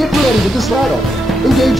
Get ready with this battle. Engage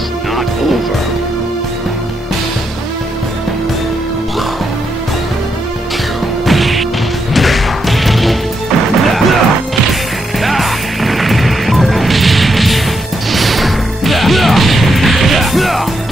It's not over. Yeah!